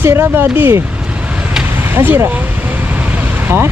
sira, buddy? Ang sira? Ha?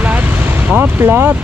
Flat. Ah, flat.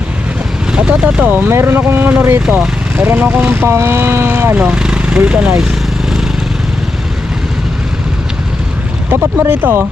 Ito, ito, ito. Meron akong ano rito. Meron akong pang, ano, vulcanize. Tapat mo rito, oh.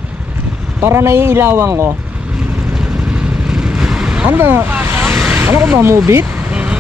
Para naiilawan ko. Ano ba? Ano ko ba, mubit? Mhm.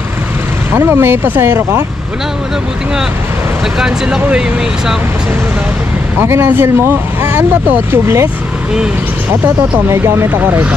Ano ba, may pasahero ka? Wala, wala. Buti nga. Nag-cancel ako eh. May isa akong pasensya dapat. Ah, kinancel mo? Ah, ano ba to? Tubeless? Hmm. Ito, ito, ito. May gamit ako rito.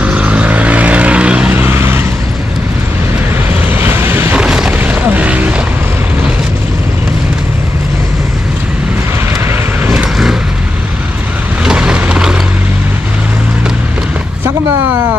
Saan ka ba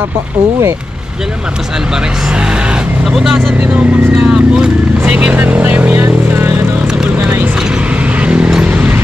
pa uuwi? Diyan lang, Marcos Alvarez. Nabutasan din ako Max kahapon. Second hand time yan sa, ano, sa vulcanizing.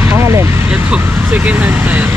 Ang alin? Ito, second hand tire.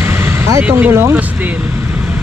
Ah, itong Eh, gulong? din.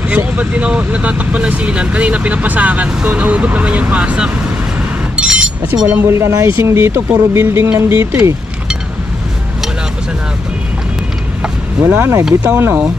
Ewan ko ba't din ako natatakpan ng silan. Kanina pinapasakan ko. Nahugot naman yung pasak. Kasi walang vulcanizing dito. Puro building nandito eh. Wala pa sa napa. Wala na eh. Bitaw na oh.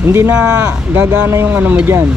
Hindi na gagana yung ano mo dyan.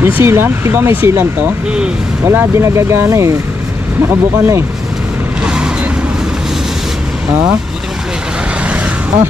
Yung sealant, di ba may sealant to? Hmm. Wala, di nagagana eh. Nakabuka na eh. Ha? Buti kompleto na. Ah,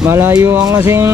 malayo ang kasing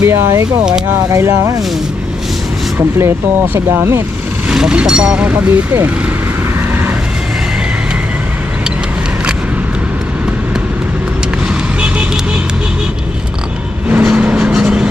biyahe ko. Kaya kailangan kompleto sa gamit. Papunta pa akong Cavite eh.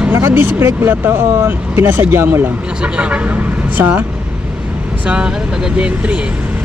Naka-disc brake pala to o pinasadya mo lang? Pinasadya ako lang. Sa? Sa ano, taga Gentry eh.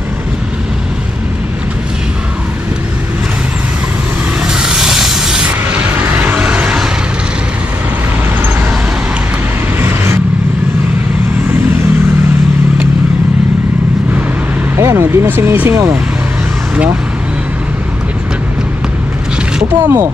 Ayan o, di na sumisingaw o. Diba? It's na. Upo mo.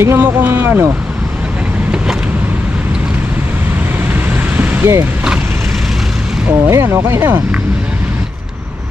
Tingnan mo kung ano. Yeah. Oh, ayan, okay na.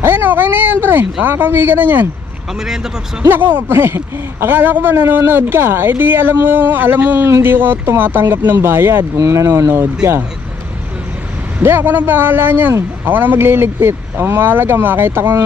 Ayan, okay na yan, pre. Nakakabiga na yan. Pamirienda Paps oh. Nako, pre. Akala ko ba nanonood ka? Eh di alam mo, alam mong hindi ko tumatanggap ng bayad kung nanonood ka. Hindi, ako na bahala niyan. Ako na magliligpit. Ang mahalaga, makita kong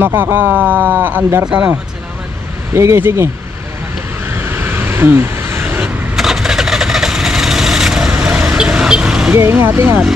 makaka-andar ka na. Salamat, salamat. Sige, sige. Hmm. Sige, ingat, ingat.